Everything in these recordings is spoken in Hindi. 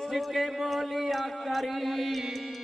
सोच के बोलिया करी,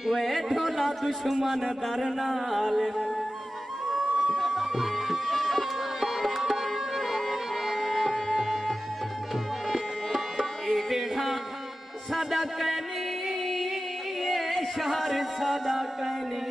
वे ढोला दुश्मन दरनाल। हाँ, सदा कहनी शहर सदा कहनी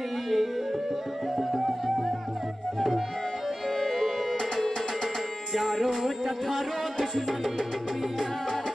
चारों चथारों दुश्मन यार।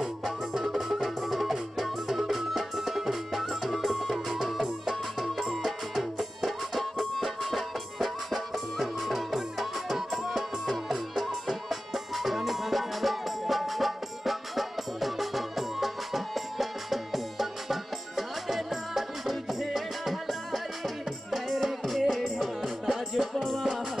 结婚了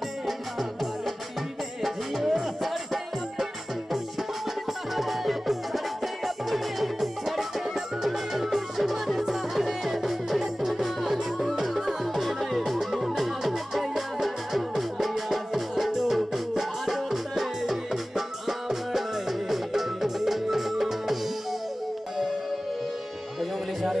उंगली सारे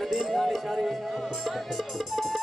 नदीम खाली सारे